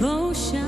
devotion.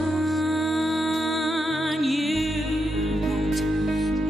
You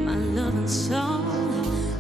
my love and soul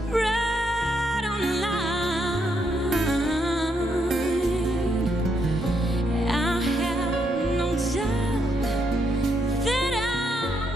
right on the line. I have no doubt that I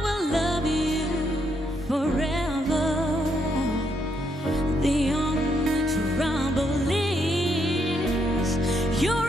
will love you forever. The only trouble is you're.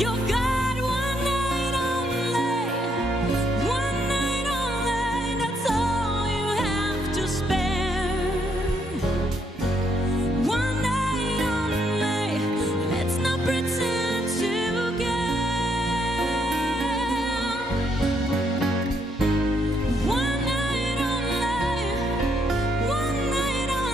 You've got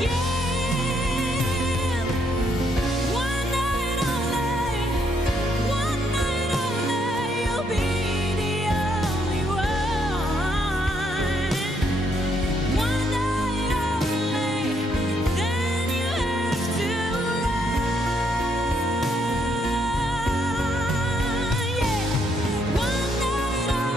Yeah.